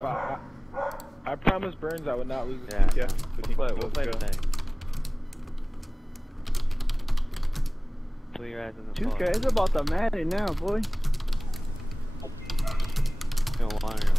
But I, I promise Burns I would not lose this Yeah, TK. no. With We'll play, you. we'll play go. today. Pull your ass in the 2K, it's about the Madden now, boy. You don't want it.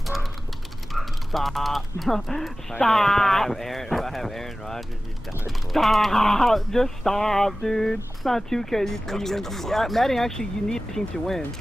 Stop. If I- If I Stop. have Aaron, if I have Aaron Rodgers, he's done it for. Stop. Just stop, dude. It's not 2K. You, you, you, yeah, Madden, actually, you need a team to win.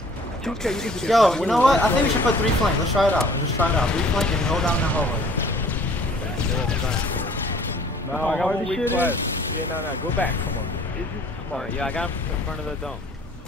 2K, you can just Yo, you know what? I think we should put three flank. Let's try it out. Let's just try it out. Three flank and go down the hallway. No, oh, I got hard one weak shit. Yeah, no, no, go back. Come on. Is it smart? Alright, yeah, I got him in front of the dome.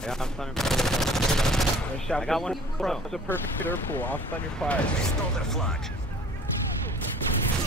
Yeah, I got him in front of the dome. Nice shot. I got one it front. It's a perfect third pool. I'll stun your flash.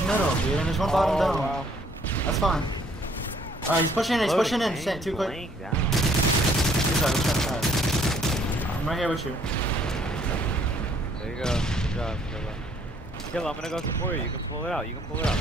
Middle, dude, and there's one bottom oh, down. wow. That's fine. Alright, he's pushing in, he's pushing in. Loading, too quick. down. Good try, good try, good try. I'm right here with you. There you go. Good job, Killa. Killa, I'm gonna go support you. You can pull it out. You can pull it out.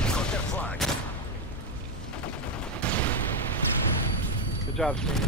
Good job, Steve.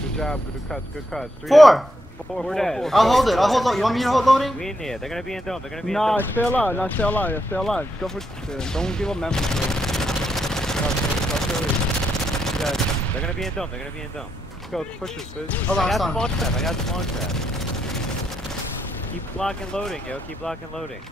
Good job. Good cuts. Good cuts. Three Four! down. Four, four, dead. four, I'll hold it, I'll hold it. You want me to hold loading? We in here. They're gonna be in dome. They're gonna be Nah, in dome. stay alive. Nah, stay alive. Stay alive. Go for it. Don't give up Memphis. They're gonna be in dome. They're gonna be in dome. Let's go. Push this, Fizz. Hold oh, I got spawn trap. I got spawn trap. Keep blocking loading, yo. Keep blocking loading.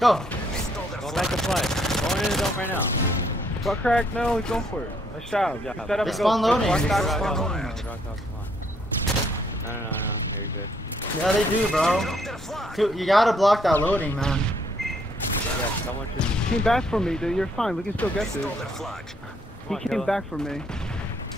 Go. Don't let the play. Going in the dome right now. Butt crack. No, he's going for it. Nice job. Good job. Set up They and spawn loading. Watch They that spawn spawn loading. loading. Rock. No, no, no, no. You're good. Yeah, they do, bro. Dude, You gotta block that loading, man. Yeah, someone should. Came back for me, dude. You're fine. We can still get this. He came back for me.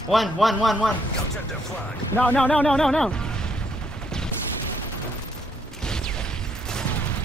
One, one, one, one. No, no, no, no, no, no.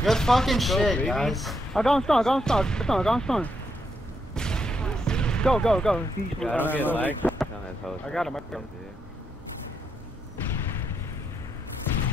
Good fucking shit, baby. guys. I got him stunned. I got him stunned. I got him stunned. I got him stunned. Go, go, go. He's Yeah, I don't get likes on this host. I got him, I got him.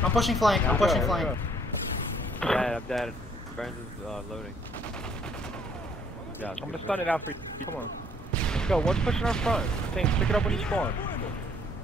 I'm pushing flank. I'm pushing go, flank. go. Dead, I'm dead. Burns is uh, loading. Good job, I'm gonna stun it out for you. Come on. Let's go. One's pushing our front. Saints, pick it up when you spawn.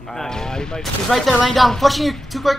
He's not Ah, he might He's right there laying down. Pushing you too quick.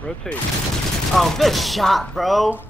rotate. Oh, good shot, bro.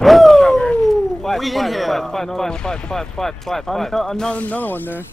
Woo! Flat, We in here. Flat, flat, No. flat, flat, flat, flat, flat, flat. Another, another, another one there.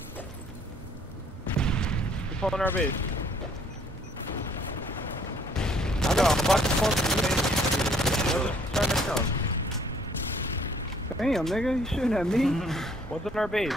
Keep pulling our base. I know, I'm about to pull some base. We're just trying to come. Damn, nigga. You shooting at me? What's in our base?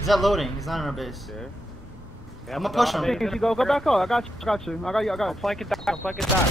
Is that loading? He's not in our base. Yeah. I'm gonna push him. Hey, you go, go back up. I got you. I got you. I got you. I got I'm you. flanking down, I'm flanking down.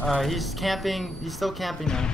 Alright, he's camping. He's still camping there.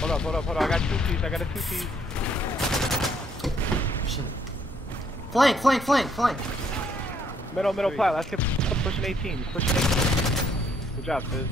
Hold up, hold up, hold up. I got two piece, I got a two piece. Shit. Flank, flank, flank, flank. Middle, middle Three. plat. Let's get pushing 18. He's pushing 18. Good job, Fizz.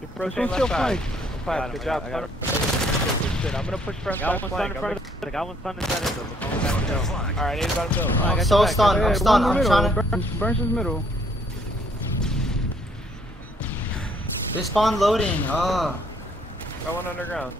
You're This rotating one's still left side. flank. Plat, Got him, good job. Him, I'm gonna push front got one stun flank. in front of the. Got one stun inside of the. We're going back to dome. Alright, Nate's about to build. I I'm so stunned. I'm stunned. I'm trying to. Burns, Burns is middle. They spawn loading. Ah. Got one underground.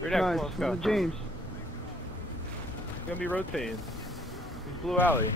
Three deck, Nice. come on, let's go. James. He's gonna be rotating. He's blue alley.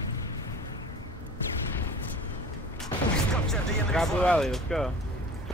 Got blue alley, let's go.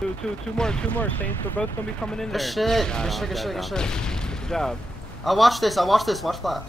Two, two, two more, two more. Saints, they're both gonna be coming in Good there. shit. Got Good him, shit. Good shit. Good shit. Good job. I'll watch this. I'll watch this. Watch flat.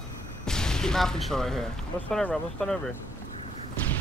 Keep map control right here. I'm gonna stun over, I'm gonna stun over.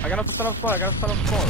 I gotta stun up spawn, I got him stun up spawn.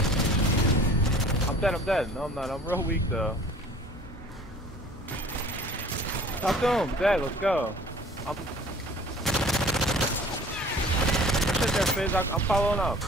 I'm dead, I'm dead. No, I'm not. I'm real weak though. Top dome, dead, let's go. I'm. Push it there, Fizz. I'm I'm following up.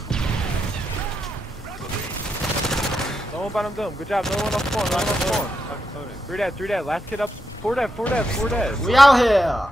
No one bottom dome. Good job. No one up spawn. No one up spawn. Loading. Three dead, three dead. Last kid up. Four dead, four dead, four dead. We out here.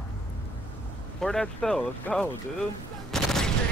Four dead still. Let's go, dude.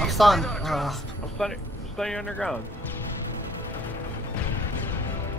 I'm stunned. Uh, I'm stunning, I'm stunning you underground.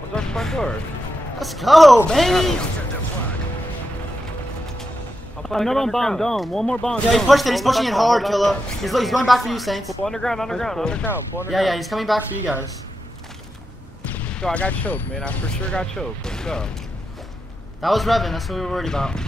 What's our front door? let's go, baby. I'm flanking Another bomb underground. dome. One more bomb Yeah, he pushed it. He's pushing it hard, killer. He's, he's going back for you, Saints. Pull underground, underground, That's cool. underground, Yeah, yeah, he's coming back for you guys. Let's go, I got choked, man. I for sure got choked. Let's go. That was Revan. That's what we were worried about.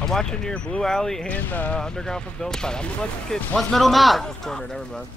I'm watching your blue alley and uh, underground from Dome side. I'm gonna let this kid. One's middle map. This corner, never mind.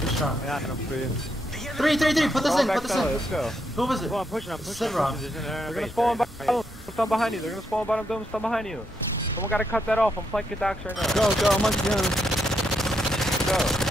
Good shot. Yeah, I'm for you. Three, three, three. Put this in. Put this in. Let's go. Who was it? Well, I'm pushing, I'm pushing, Sit I'm rock. pushing. There's an They're gonna spawn right by here. Stun behind you. They're gonna spawn bottom dome. Stun behind you. Someone gotta cut that off. I'm flanking docks right now. Go, go, I'm on the gun. Go.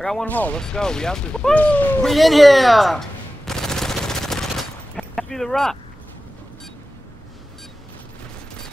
I got one hole. Let's go. We out this. bitch. We in here. Pass me the rock.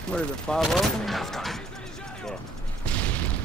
What is it, 5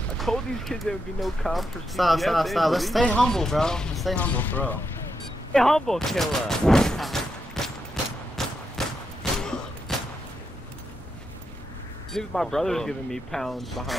I told these kids there would be no comp for CPS. Stop, stop, They stop. Let's stay humble, bro. Let's stay humble, bro. real. Hey, humble killer. Dude, my brother's giving me pounds behind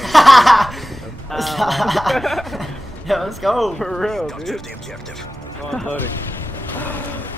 me. yeah, let's go. For real, dude. Go on, loading.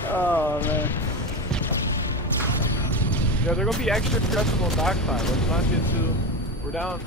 Oh, man. Yeah, they're gonna be extra aggressive on backside. Let's not get too. We're down.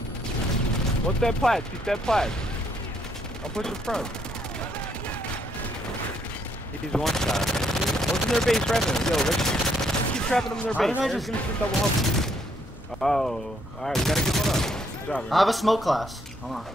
What's that plat? Keep that plat. I'll push in front. He's one shot. What's in their base, Revan? Yo, let's, let's keep trapping them in their How base. did I Aaron's just- gonna shoot double help. Oh, alright, we gotta get one up. Good job, I have a smoke class. Hold on.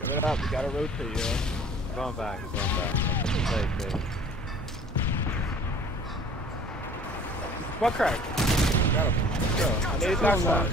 Give it up. We gotta rotate, yo. Going back, going back. Safe, safe. Butt crack. Got him. Let's go. I need a dock side.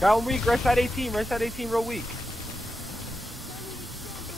Got one weak. Right side 18. Right side 18. Real weak.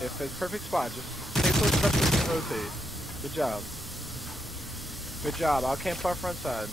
If it's perfect spot, just stay close to the and rotate. Good job. Good job. I'll camp our front side.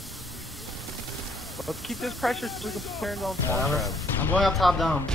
Let's keep this pressure so we can turn on Yeah, spawn I'm- trap. I'm going up top down.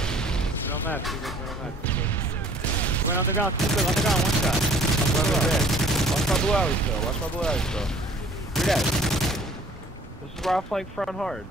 Middle map, two good, middle map, two on Went underground, two good, underground, one shot. Watch my blue alley. Watch my blue alley still. Watch my blue alley still. You're dead. This is where I'll flank front hard.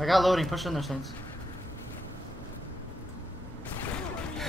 I got loading. Push in there, Saints.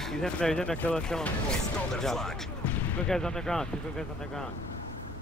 He's in there, he's in there, kill him, kill him. Good job. Two good guys underground, two good guys underground.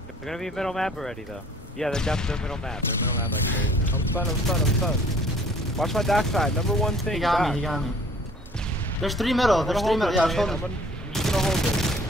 They're gonna be middle map already though. Yeah, they're definitely their middle map, they're middle map like crazy. I'm stunned. I'm stunned. I'm stunned. Watch my dock side. Number one thing. He got dock. me. He got me. There's three middle. I'm There's three middle. Yeah, I was man. holding. I'm, gonna, just gonna hold it.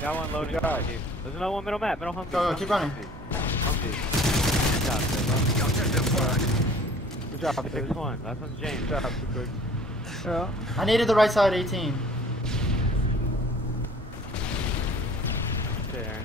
Got one loading Good job. behind. There's another one middle map, middle Humvee. Go, go, keep running. Humvee. Good job, Good job. Six Six one. Last one's James. Good job. Too quick. Yeah. I needed the right side 18. Shit, Aaron.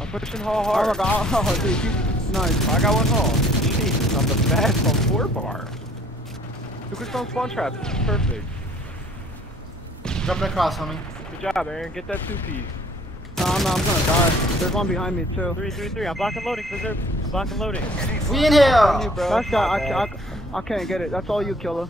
I'm pushing hall Oh, my hard. God. Oh, dude, you, nice. I got one hall. Jesus, I'm the best on four bar. Look what's on spawn trap. This is perfect. Jumping across, homie. Good job, Aaron. Get that two piece. No, I'm, I'm gonna die. There's one behind me, too. Three, three, three. I'm blocking loading, preserve. I'm blocking loading. We in You, here. bro. That's that. My I, bad. I, I can't get it. That's all you, killer.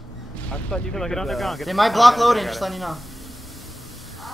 I stunned you Get because, uh, underground. Get They might block loading. Just letting you know.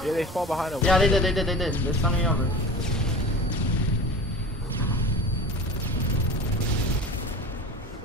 Yeah, they spawn behind him. Yeah, they did. They did. They did. They're stunning me over.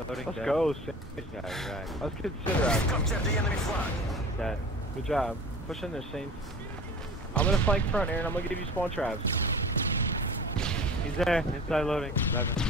Loading Let's dead. go. Sam. Good guy, right. Let's consider that. Dead. Good job. Push in there, Saints. I'm gonna flank front, Aaron. I'm gonna give you spawn traps. He's there, inside loading. Revan.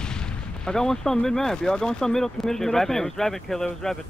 I got one stun mid map, yo. I got one stun middle, mid, Shit, middle Revan, it tank. was Revan, killer, it was Revan.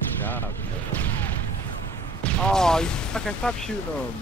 Good job. Oh, you fuck! I stopped shooting him.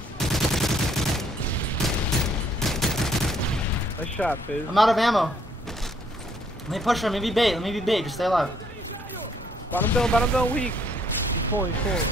Nice shot, Fizz. I'm out of ammo. Let me push him. Let me be bait. Let me be bait. Just stay alive. Bottom down, bottom down, weak. He's pulling, he's pulling.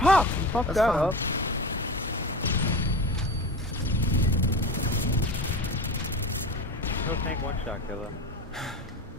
Pop! Fuck That's that fine. up. No tank one shot, killer.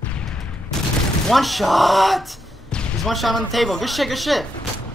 One shot. There's one shot on the table. Good shit. Good shit.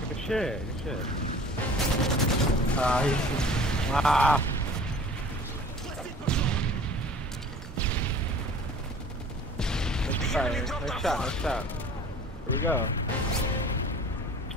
Good shit, good shit. Ah, he- Ah! Nice try, Nice shot, nice shot. Here we go.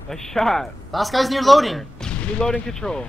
Nice shot. Last guy's near loading. Give loading control.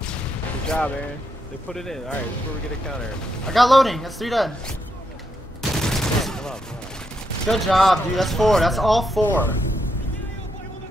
Good job, Aaron. They put it in. Alright, this is where we get a counter. I got loading. That's three dead. Pull up, pull up. Good job, dude. That's four. That's all four.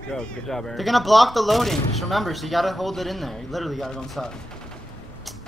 Go, good job, Aaron. They're gonna block the loading. Just remember, so you gotta hold it in there. You literally gotta go inside.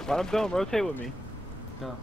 Bottom dome, rotate with me. Go.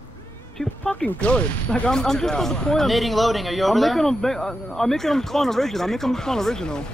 Too fucking good. Like, I'm, I'm just at the point I'm of... nading loading. Are you over I'm there? making them, uh, I'm making them spawn original. I'm making them spawn original.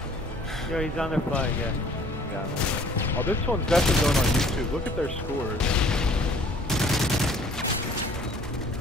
Yo, he's on their flag, yeah. Got him. Oh, this one's definitely going on YouTube. Look at their scores.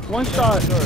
One shot. Sure.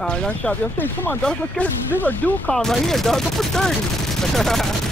Alright, nice shot. Yo, say, come on, dog. Let's get it. This is a dual con right here, dog. Go for 30.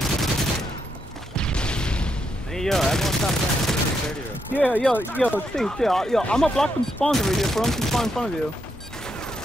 Hey, yo, everyone stop playing 30 real quick. Yeah, yo, yo, see, see, uh, yo, I'm gonna block them spawns over here for them to spawn in front of you.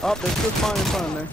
Oh, they're still spawning in front of me.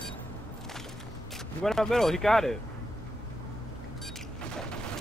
He went up middle. He got it.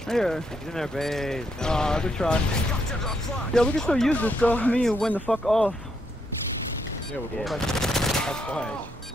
Here. He's in their base. No. Ah, good try. Yo, we can still use this though. Me, you win the fuck off. Yeah, we're Yeah. going back to that's flags.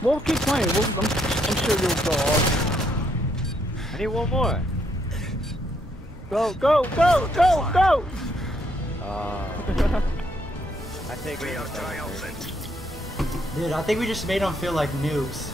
We'll keep playing. We'll, I'm, I'm sure you'll go off. I need one more. Go, go, go, go, go! Uh, I take it. as a double Dude, I think we just made them feel like noobs.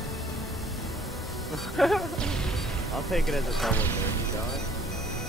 I'll take it as a double you know it?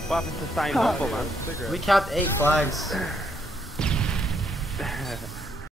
What happened to humble, man? We capped eight flags.